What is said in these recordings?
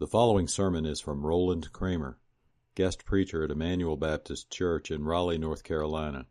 The following sermon is from Roland Kramer, guest preacher at Emmanuel Baptist Church in Raleigh, North Carolina.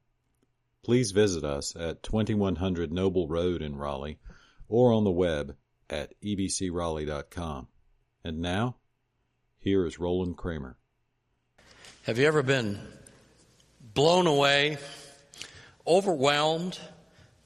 Please visit us at 2100 Noble Road in Raleigh or on the web at ebcraleigh.com. And now, here is Roland Kramer. Have you ever been blown away, overwhelmed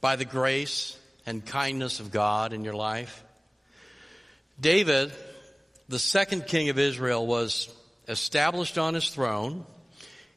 by the grace and kindness of God in your life? David the second king of Israel was established on his throne.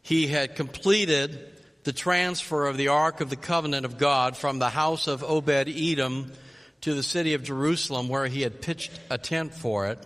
He had completed the transfer of the Ark of the Covenant of God from the house of Obed Edom to the city of Jerusalem where he had pitched a tent for it.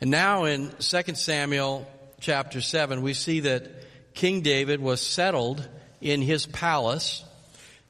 And now in 2 Samuel chapter 7, we see that King David was settled in his palace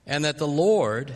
and that the Lord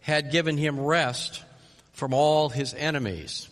had given him rest from all his enemies.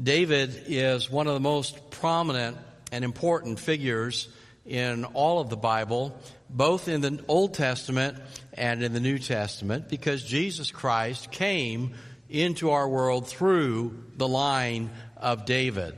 David is one of the most prominent and important figures in all of the Bible, both in the Old Testament and in the New Testament, because Jesus Christ came into our world through the line of David.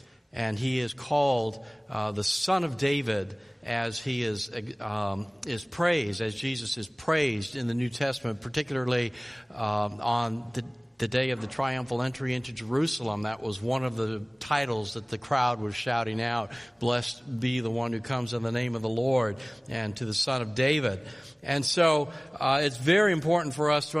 And he is called uh, the Son of David as he is um, is praised, as Jesus is praised in the New Testament, particularly um, on the the day of the triumphal entry into Jerusalem. That was one of the titles that the crowd was shouting out. Blessed be the one who comes in the name of the Lord and to the son of David. And so uh, it's very important for us to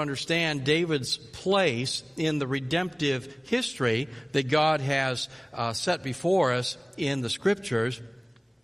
understand David's place in the redemptive history that God has uh, set before us in the scriptures.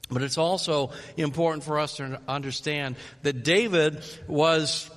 But it's also important for us to understand that David was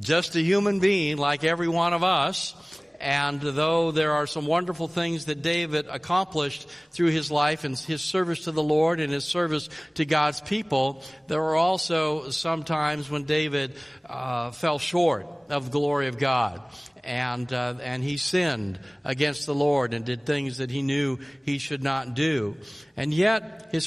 just a human being like every one of us. And though there are some wonderful things that David accomplished through his life and his service to the Lord and his service to God's people, there were also some times when David uh, fell short of the glory of God and uh, and he sinned against the Lord and did things that he knew he should not do. And yet his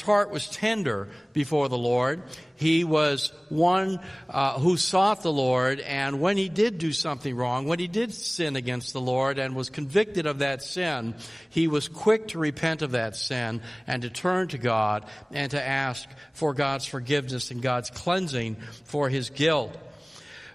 heart was tender before the Lord. He was one uh, who sought the Lord, and when he did do something wrong, when he did sin against the Lord and was convicted of that sin, he was quick to repent of that sin and to turn to God and to ask for God's forgiveness and God's cleansing for his guilt.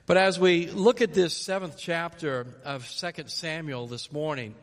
But as we look at this seventh chapter of 2 Samuel this morning,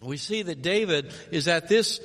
we see that David is at this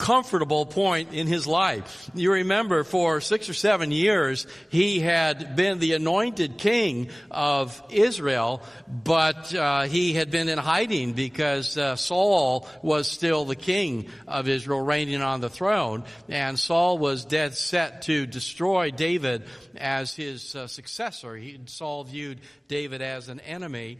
comfortable point in his life. You remember for six or seven years, he had been the anointed king of Israel, but uh, he had been in hiding because uh, Saul was still the king of Israel, reigning on the throne, and Saul was dead set to destroy David as his uh, successor. He, Saul viewed David as an enemy,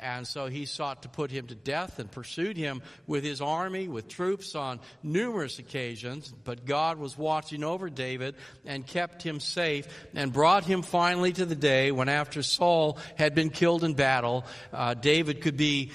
and so he sought to put him to death and pursued him with his army, with troops on numerous occasions. But God was watching over David and kept him safe and brought him finally to the day when after Saul had been killed in battle, uh, David could be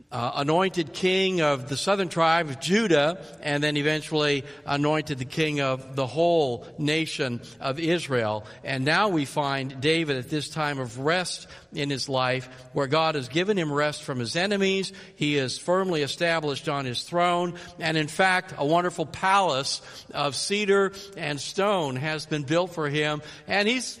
uh, anointed king of the southern tribe of Judah, and then eventually anointed the king of the whole nation of Israel. And now we find David at this time of rest in his life, where God has given him rest from his enemies. He is firmly established on his throne, and in fact, a wonderful palace of cedar and stone has been built for him, and he's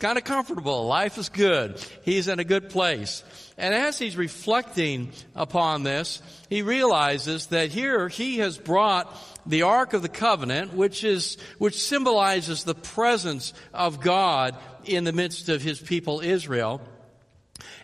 kind of comfortable. Life is good. He's in a good place. And as he's reflecting upon this, he realizes that here he has brought the Ark of the Covenant, which is, which symbolizes the presence of God in the midst of his people Israel.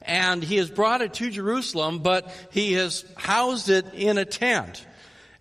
And he has brought it to Jerusalem, but he has housed it in a tent.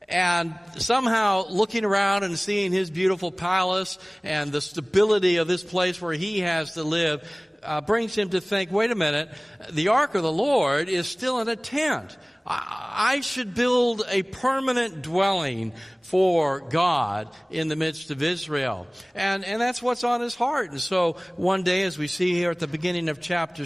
And somehow looking around and seeing his beautiful palace and the stability of this place where he has to live, uh, brings him to think, wait a minute, the ark of the Lord is still in a tent. I, should build a permanent dwelling for God in the midst of Israel. And, and that's what's on his heart. And so one day, as we see here at the beginning of chapter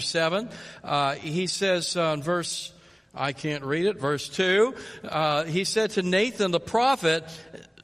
7, uh, he says uh, in verse, I can't read it, verse 2, uh, he said to Nathan the prophet,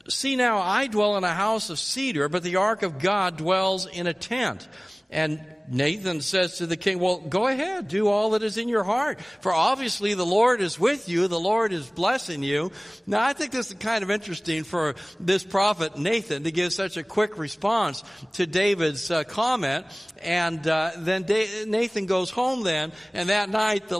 See now, I dwell in a house of cedar, but the ark of God dwells in a tent. And Nathan says to the king, well, go ahead, do all that is in your heart. For obviously the Lord is with you, the Lord is blessing you. Now I think this is kind of interesting for this prophet Nathan to give such a quick response to David's uh, comment. And uh, then Nathan goes home then, and that night the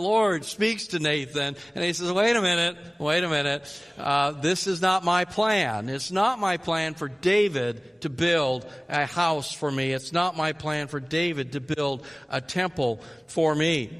Lord speaks to Nathan, and he says, wait a minute, wait a minute, uh, this is not my plan. It's not my plan for David to build a house for me. It's not my plan for David to build a temple for me.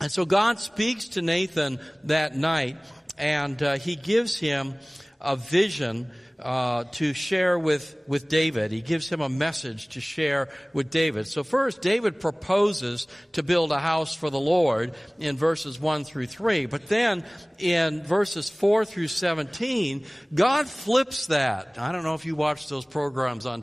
And so God speaks to Nathan that night, and uh, he gives him a vision uh, to share with, with David. He gives him a message to share with David. So first, David proposes to build a house for the Lord in verses 1 through 3. But then in verses 4 through 17, God flips that. I don't know if you watch those programs on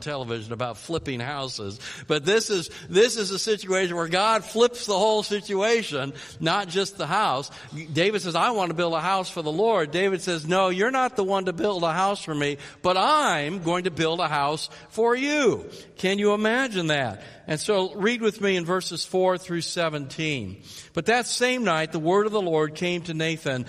television about flipping houses, but this is, this is a situation where God flips the whole situation, not just the house. David says, I want to build a house for the Lord. David says, no, you're not the one to build a house for me but I'm going to build a house for you. Can you imagine that? And so read with me in verses 4 through 17. But that same night the word of the Lord came to Nathan,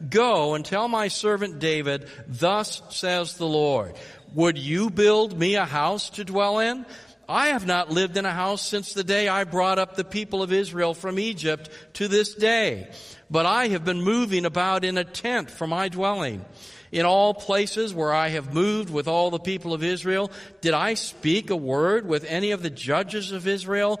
Go and tell my servant David, Thus says the Lord, Would you build me a house to dwell in? I have not lived in a house since the day I brought up the people of Israel from Egypt to this day. But I have been moving about in a tent for my dwelling. In all places where I have moved with all the people of Israel, did I speak a word with any of the judges of Israel,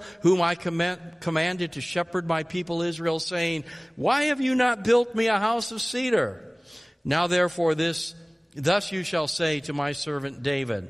whom I command, commanded to shepherd my people Israel, saying, Why have you not built me a house of cedar? Now therefore this, thus you shall say to my servant David,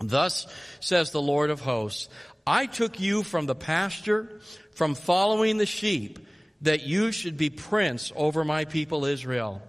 Thus says the Lord of hosts, I took you from the pasture, from following the sheep, that you should be prince over my people Israel.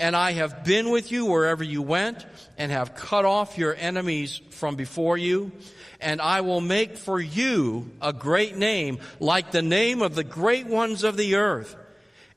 And I have been with you wherever you went and have cut off your enemies from before you. And I will make for you a great name like the name of the great ones of the earth.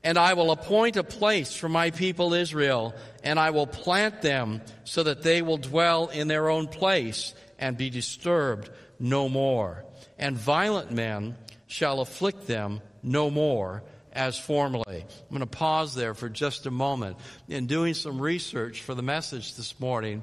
And I will appoint a place for my people Israel and I will plant them so that they will dwell in their own place and be disturbed no more. And violent men shall afflict them no more as formerly. I'm going to pause there for just a moment. In doing some research for the message this morning,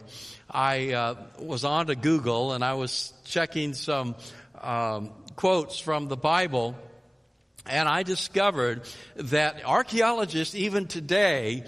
I uh, was on to Google and I was checking some um, quotes from the Bible. And I discovered that archaeologists, even today,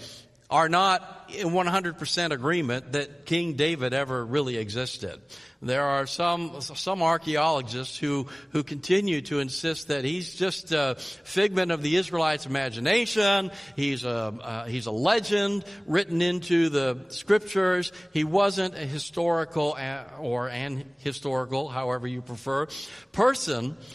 are not in 100% agreement that King David ever really existed. There are some, some archaeologists who, who continue to insist that he's just a figment of the Israelites' imagination. He's a, uh, he's a legend written into the scriptures. He wasn't a historical or an historical, however you prefer, person.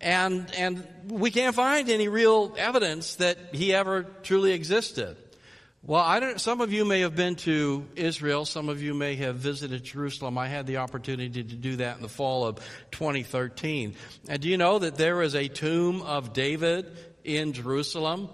And, and we can't find any real evidence that he ever truly existed. Well, I don't, some of you may have been to Israel. Some of you may have visited Jerusalem. I had the opportunity to do that in the fall of 2013. And do you know that there is a tomb of David in Jerusalem?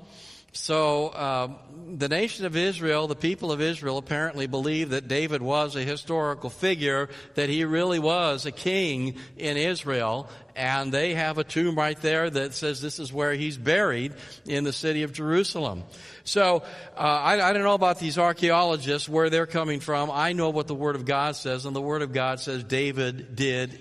So, uh, the nation of Israel, the people of Israel apparently believe that David was a historical figure, that he really was a king in Israel, and they have a tomb right there that says this is where he's buried in the city of Jerusalem. So uh, I, I don't know about these archaeologists where they're coming from. I know what the Word of God says, and the Word of God says David did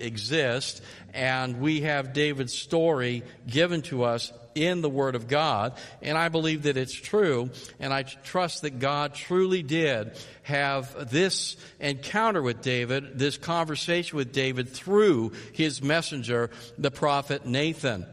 exist, and we have David's story given to us in the Word of God, and I believe that it's true, and I trust that God truly did have this encounter with David, this conversation with David through his messenger, the prophet Nathan.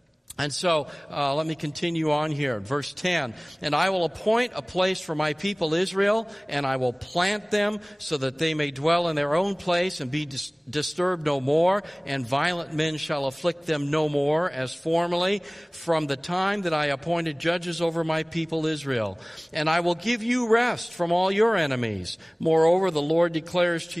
And so, uh, let me continue on here. Verse 10. And I will appoint a place for my people Israel, and I will plant them so that they may dwell in their own place and be dis- disturbed no more, and violent men shall afflict them no more as formerly from the time that I appointed judges over my people Israel. And I will give you rest from all your enemies. Moreover, the Lord declares to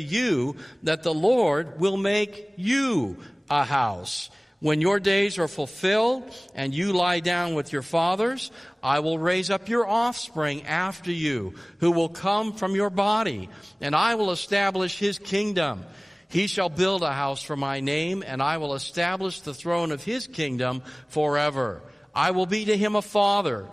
you that the Lord will make you a house when your days are fulfilled and you lie down with your fathers, I will raise up your offspring after you, who will come from your body, and I will establish his kingdom. He shall build a house for my name, and I will establish the throne of his kingdom forever. I will be to him a father,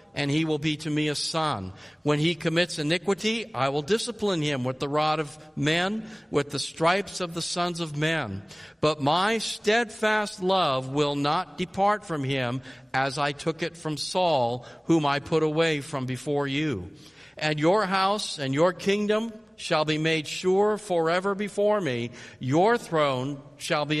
and he will be to me a son. When he commits iniquity, I will discipline him with the rod of men, with the stripes of the sons of men. But my steadfast love will not depart from him, as I took it from Saul, whom I put away from before you. And your house and your kingdom shall be made sure forever before me. Your throne shall be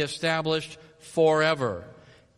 established forever.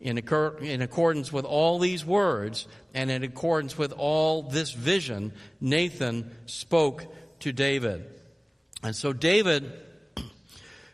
In, in, accordance with all these words and in accordance with all this vision, Nathan spoke to David. And so David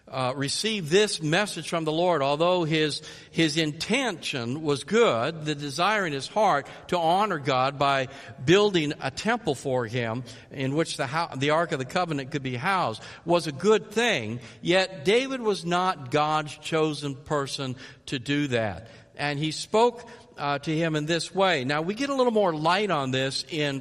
uh, received this message from the Lord, although his, his intention was good, the desire in his heart to honor God by building a temple for him in which the, the Ark of the Covenant could be housed was a good thing, yet David was not God's chosen person to do that. And he spoke uh, to him in this way. Now we get a little more light on this in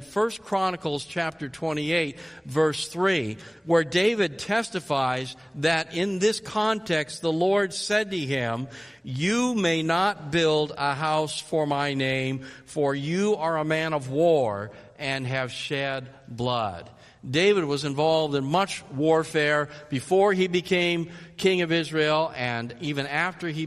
1 Chronicles chapter 28 verse 3 where David testifies that in this context the Lord said to him, you may not build a house for my name for you are a man of war and have shed blood. David was involved in much warfare before he became king of Israel and even after he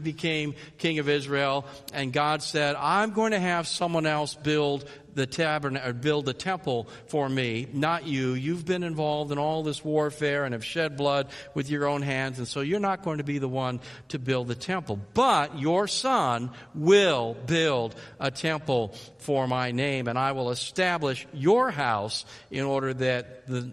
became king of Israel. And God said, I'm going to have someone else build the tabernacle, build the temple for me, not you. You've been involved in all this warfare and have shed blood with your own hands, and so you're not going to be the one to build the temple. But your son will build a temple for my name, and I will establish your house in order that the,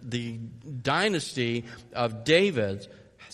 the dynasty of David's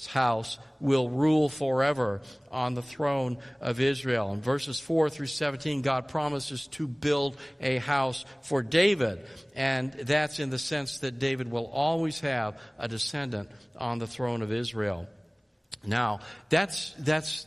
house will rule forever on the throne of Israel. In verses 4 through 17, God promises to build a house for David. And that's in the sense that David will always have a descendant on the throne of Israel. Now, that's, that's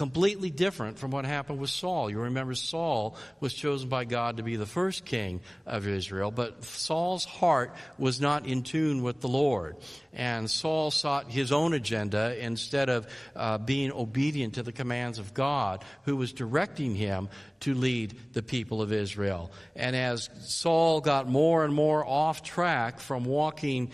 completely different from what happened with Saul. You remember Saul was chosen by God to be the first king of Israel, but Saul's heart was not in tune with the Lord. And Saul sought his own agenda instead of uh, being obedient to the commands of God, who was directing him to lead the people of Israel. And as Saul got more and more off track from walking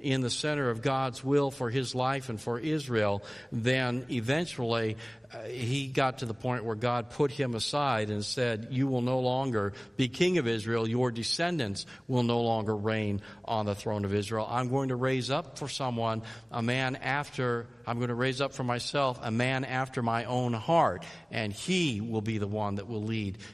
in the center of God's will for his life and for Israel, then eventually uh, he got to the point where God put him aside and said, You will no longer be king of Israel. Your descendants will no longer reign on the throne of Israel. I'm going to raise up for someone, a man after, I'm going to raise up for myself a man after my own heart, and he will be the one that will lead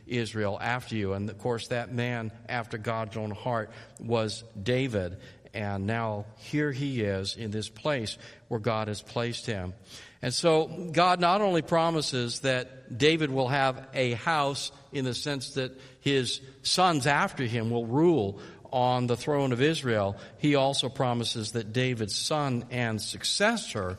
Israel after you. And of course, that man after God's own heart was David. And now here he is in this place where God has placed him. And so God not only promises that David will have a house in the sense that his sons after him will rule on the throne of Israel, he also promises that David's son and successor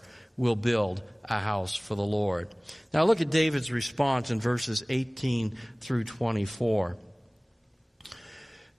will build a house for the Lord. Now look at David's response in verses 18 through 24.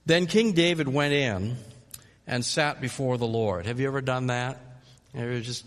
Then King David went in and sat before the Lord. Have you ever done that? Have you just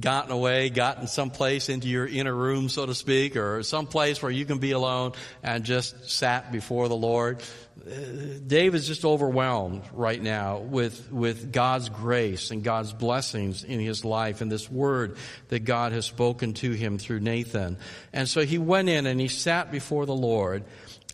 gotten away, gotten someplace into your inner room, so to speak, or someplace where you can be alone and just sat before the Lord. Uh, David's just overwhelmed right now with, with God's grace and God's blessings in his life and this word that God has spoken to him through Nathan. And so he went in and he sat before the Lord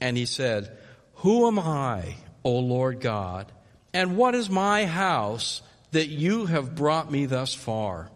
and he said, Who am I, O Lord God? And what is my house that you have brought me thus far?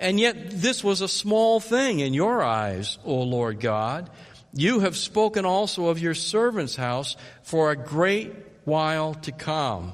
And yet this was a small thing in your eyes, O Lord God. You have spoken also of your servant's house for a great while to come.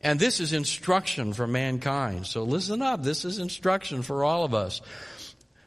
And this is instruction for mankind. So listen up. This is instruction for all of us.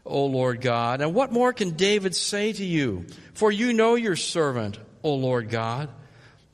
O Lord God. And what more can David say to you? For you know your servant, O Lord God.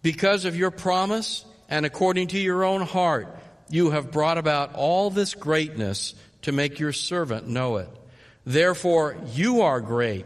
Because of your promise and according to your own heart, you have brought about all this greatness to make your servant know it. Therefore, you are great,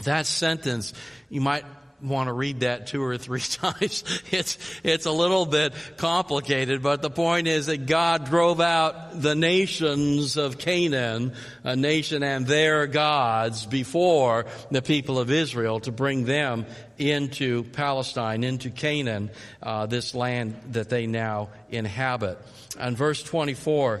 That sentence, you might want to read that two or three times. It's, it's a little bit complicated, but the point is that God drove out the nations of Canaan, a nation and their gods before the people of Israel to bring them into Palestine, into Canaan, uh, this land that they now inhabit. And verse 24,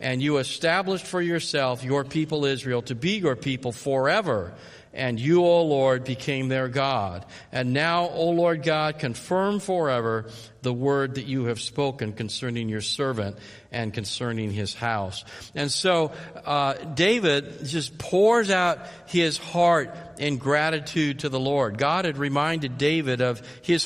and you established for yourself your people Israel to be your people forever and you, O Lord, became their God. And now, O Lord God, confirm forever the word that you have spoken concerning your servant and concerning his house. And so, uh, David just pours out his heart in gratitude to the Lord. God had reminded David of his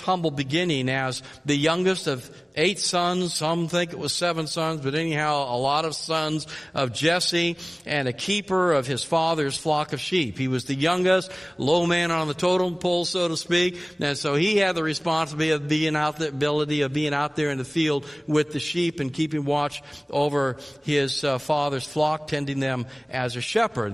humble beginning as the youngest of eight sons. Some think it was seven sons, but anyhow, a lot of sons of Jesse and a keeper of his father's flock of sheep. He was the youngest, low man on the totem pole, so to speak. And so he had the responsibility of being out the ability of being out there in the field with the sheep and keeping watch over his uh, father's flock, tending them as a shepherd.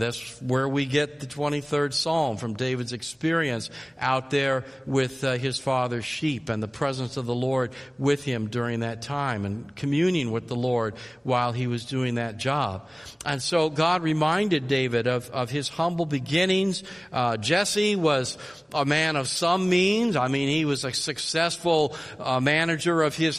That's where we get the 23rd Psalm from David's experience out there with uh, his father's sheep and the presence of the Lord with him during that time and communing with the Lord while he was doing that job. And so God reminded David of, of his humble beginnings. Uh, Jesse was a man of some means. I mean, he was a successful uh, manager of his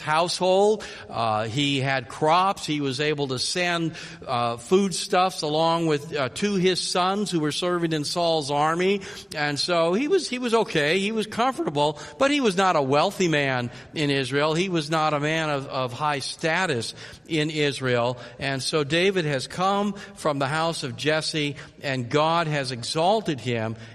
household. Uh, he had crops. He was able to send uh, foodstuffs along with uh, to his sons who were serving in Saul's army, and so he was he was okay. He was comfortable, but he was not a wealthy man in Israel. He was not a man of, of high status in Israel, and so David has come from the house of Jesse, and God has exalted him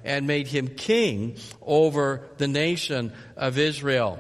and made him king over the nation of Israel.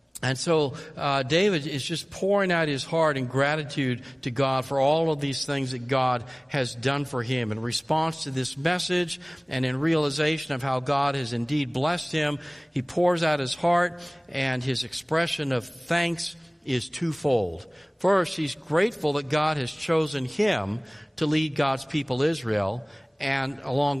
And so uh, David is just pouring out his heart in gratitude to God for all of these things that God has done for him. In response to this message and in realization of how God has indeed blessed him, he pours out his heart and his expression of thanks is twofold. First, he's grateful that God has chosen him to lead God's people Israel and along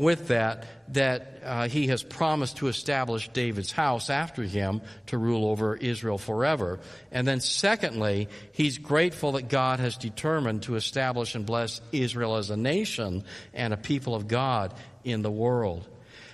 with that, that uh, he has promised to establish David's house after him to rule over Israel forever. And then secondly, he's grateful that God has determined to establish and bless Israel as a nation and a people of God in the world.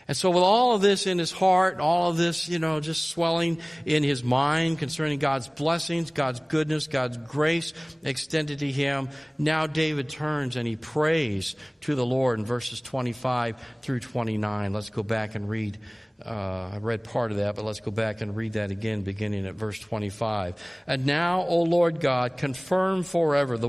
And so with all of this in his heart, all of this, you know, just swelling in his mind concerning God's blessings, God's goodness, God's grace extended to him, now David turns and he prays to the Lord in verses 25 through 29. Let's go back and read uh, I read part of that, but let's go back and read that again, beginning at verse 25. And now, O Lord God, confirm forever the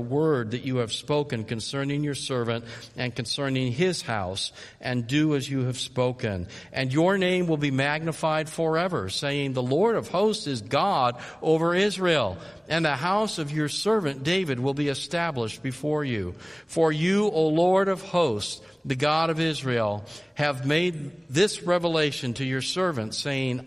word that you have spoken concerning your servant and concerning his house, and do as you have spoken. And your name will be magnified forever, saying, The Lord of hosts is God over Israel and the house of your servant David will be established before you. For you, O Lord of hosts, the God of Israel, have made this revelation to your servant, saying,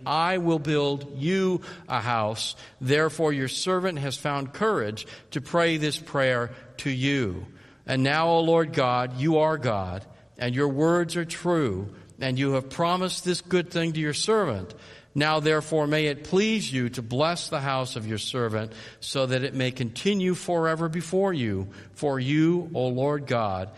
I will build you a house. Therefore your servant has found courage to pray this prayer to you. And now, O Lord God, you are God, and your words are true, and you have promised this good thing to your servant. Now therefore may it please you to bless the house of your servant so that it may continue forever before you. For you, O Lord God,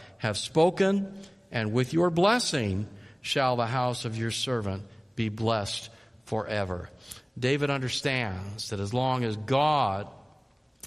have spoken and with your blessing shall the house of your servant be blessed forever. David understands that as long as God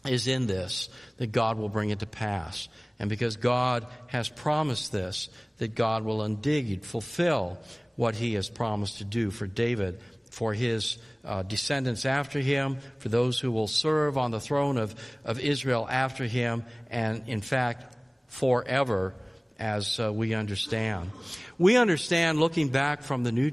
is in this, that God will bring it to pass. And because God has promised this, that God will indeed fulfill what he has promised to do for David, for his uh, descendants after him, for those who will serve on the throne of, of Israel after him, and in fact, forever as uh, we understand. We understand, looking back from the New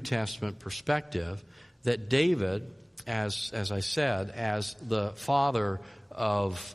Testament perspective, that David, as, as I said, as the father of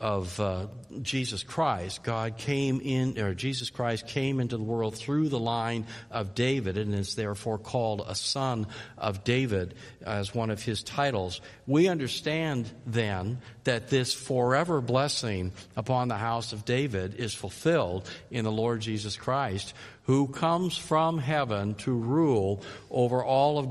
of uh, Jesus Christ, God came in, or Jesus Christ came into the world through the line of David and is therefore called a son of David as one of his titles. We understand then that this forever blessing upon the house of David is fulfilled in the Lord Jesus Christ, who comes from heaven to rule over all of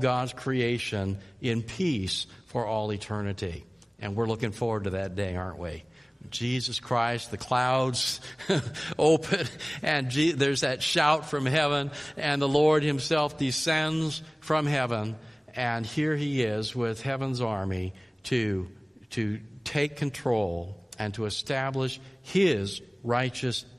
God's creation in peace for all eternity. And we're looking forward to that day, aren't we? Jesus Christ, the clouds open, and G- there's that shout from heaven, and the Lord Himself descends from heaven, and here He is with heaven's army to, to take control and to establish His righteous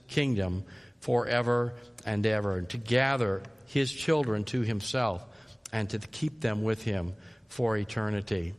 kingdom forever and ever, and to gather His children to Himself and to keep them with Him for eternity.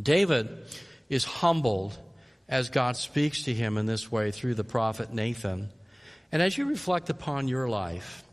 David is humbled as God speaks to him in this way through the prophet Nathan. And as you reflect upon your life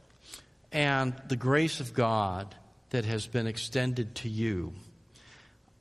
and the grace of God that has been extended to you,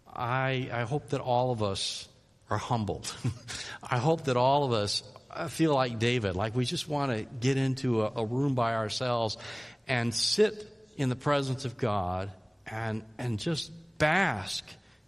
I, I hope that all of us are humbled. I hope that all of us feel like David, like we just want to get into a, a room by ourselves and sit in the presence of God and, and just bask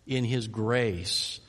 in His grace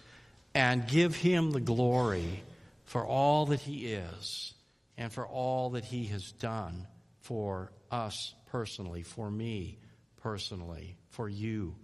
and give him the glory for all that he is and for all that he has done for us personally, for me personally, for you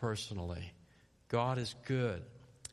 personally. God is good.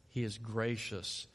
He is gracious.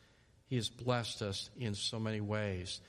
He has blessed us in so many ways.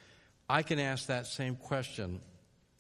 I can ask that same question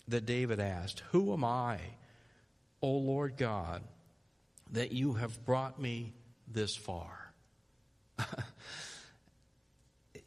that David asked Who am I, O Lord God, that you have brought me this far?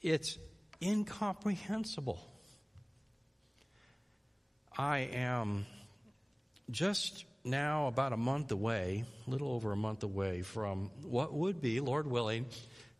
it's incomprehensible. I am just now about a month away, a little over a month away from what would be, Lord willing,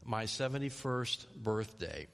my 71st birthday.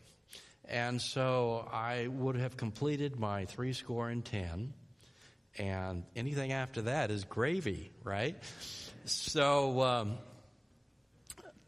And so I would have completed my three score and ten, and anything after that is gravy, right? So um,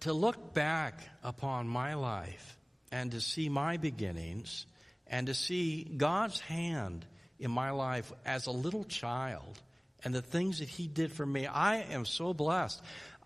to look back upon my life and to see my beginnings and to see God's hand in my life as a little child and the things that He did for me, I am so blessed.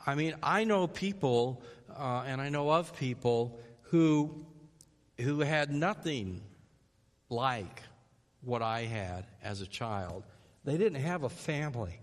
I mean, I know people, uh, and I know of people who who had nothing like what I had as a child. They didn't have a family.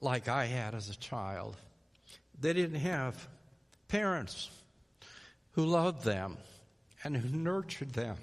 Like I had as a child. They didn't have parents who loved them and who nurtured them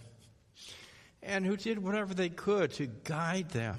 and who did whatever they could to guide them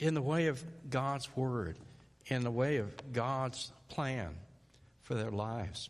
in the way of God's Word, in the way of God's plan for their lives.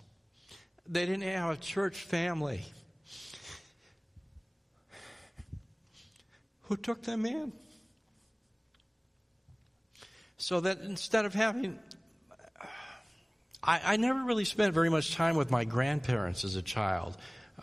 They didn't have a church family who took them in. So that instead of having, I, I never really spent very much time with my grandparents as a child.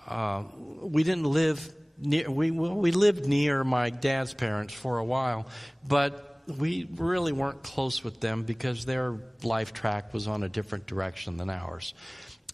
Uh, we didn't live near, we, well, we lived near my dad's parents for a while, but we really weren't close with them because their life track was on a different direction than ours.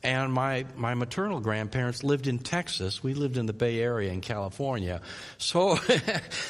And my, my maternal grandparents lived in Texas. We lived in the Bay Area in California. So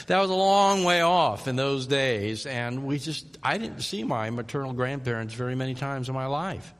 that was a long way off in those days. And we just, I didn't see my maternal grandparents very many times in my life,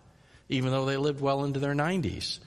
even though they lived well into their 90s.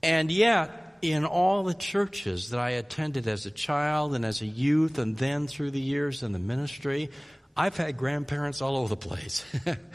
And yet, in all the churches that I attended as a child and as a youth and then through the years in the ministry, I've had grandparents all over the place.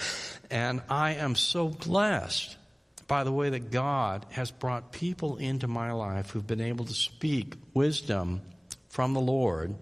and I am so blessed by the way that God has brought people into my life who've been able to speak wisdom from the Lord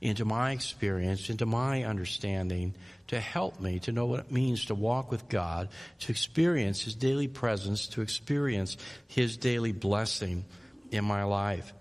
into my experience, into my understanding, to help me to know what it means to walk with God, to experience His daily presence, to experience His daily blessing in my life.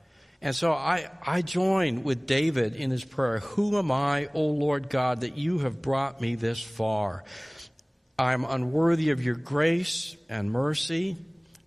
And so I, I join with David in his prayer, Who am I, O Lord God, that you have brought me this far? I'm unworthy of your grace and mercy.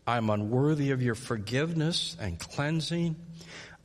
I'm unworthy of your forgiveness and cleansing.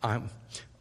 I'm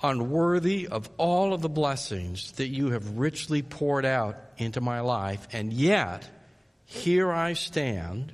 unworthy of all of the blessings that you have richly poured out into my life. And yet, here I stand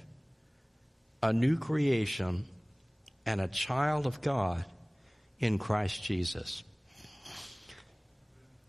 a new creation and a child of God in Christ Jesus.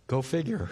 Go figure.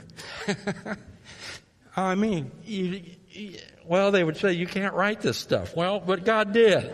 I mean, you, you, well, they would say you can't write this stuff. Well, but God did.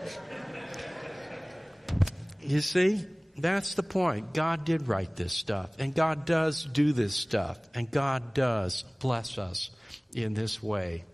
you see, that's the point. God did write this stuff, and God does do this stuff, and God does bless us in this way.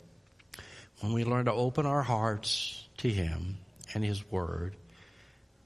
When we learn to open our hearts to Him and His Word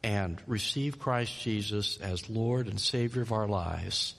and receive Christ Jesus as Lord and Savior of our lives,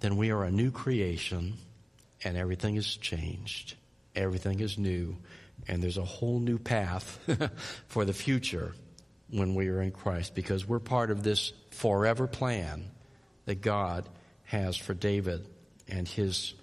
then we are a new creation and everything is changed. Everything is new and there's a whole new path for the future when we are in Christ because we're part of this forever plan that God has for David and his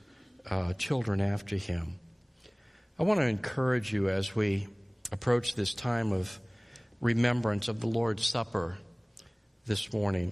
uh, children after him. I want to encourage you as we approach this time of remembrance of the Lord's Supper this morning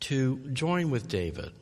to join with David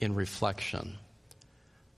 in reflection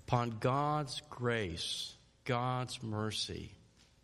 upon God's grace, God's mercy,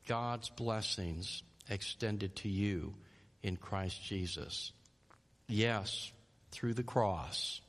God's blessings extended to you in Christ Jesus. Yes, through the cross.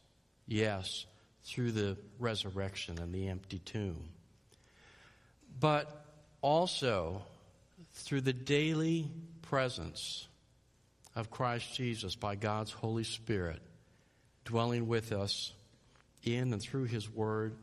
Yes, through the resurrection and the empty tomb. But also through the daily presence of Christ Jesus by God's Holy Spirit dwelling with us in and through His Word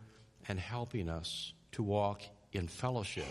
and helping us to walk in fellowship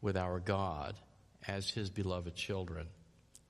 with our God as His beloved children.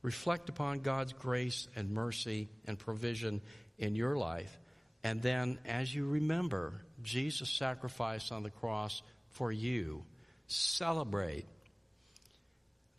Reflect upon God's grace and mercy and provision in your life. And then, as you remember Jesus' sacrifice on the cross for you, celebrate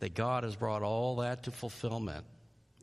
that God has brought all that to fulfillment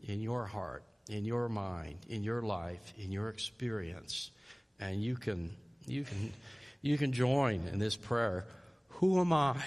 in your heart in your mind, in your life, in your experience. And you can, you can, you can join in this prayer. Who am I,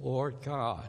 Lord God,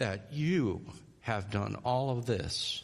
that you have done all of this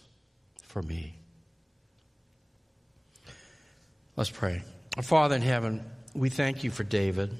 for me? Let's pray. Father in heaven, we thank you for David.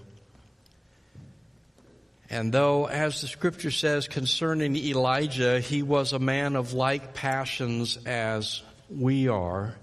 And though, as the scripture says concerning Elijah, he was a man of like passions as we are,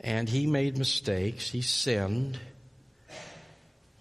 and he made mistakes, he sinned,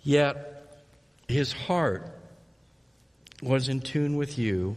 yet his heart was in tune with you.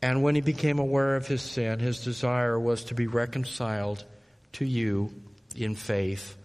And when he became aware of his sin, his desire was to be reconciled to you in faith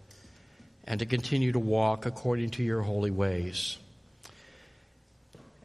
and to continue to walk according to your holy ways.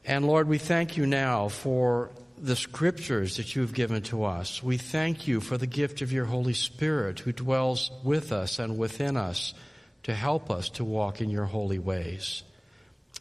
And Lord, we thank you now for the scriptures that you have given to us. We thank you for the gift of your Holy Spirit who dwells with us and within us to help us to walk in your holy ways.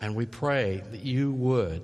And we pray that you would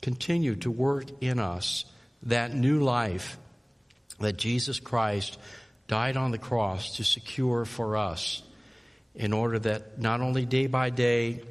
continue to work in us that new life that Jesus Christ died on the cross to secure for us in order that not only day by day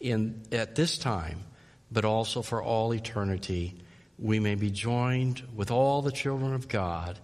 in at this time but also for all eternity, we may be joined with all the children of God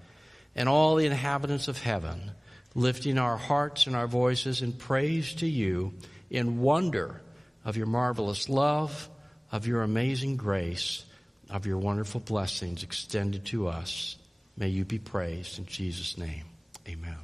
and all the inhabitants of heaven, lifting our hearts and our voices in praise to you in wonder of your marvelous love, of your amazing grace, of your wonderful blessings extended to us. May you be praised in Jesus' name. Amen.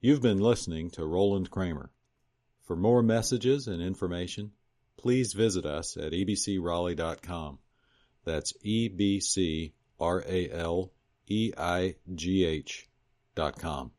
You've been listening to Roland Kramer. For more messages and information, please visit us at ebcraleigh.com. That's E B C R A L E I G H dot com.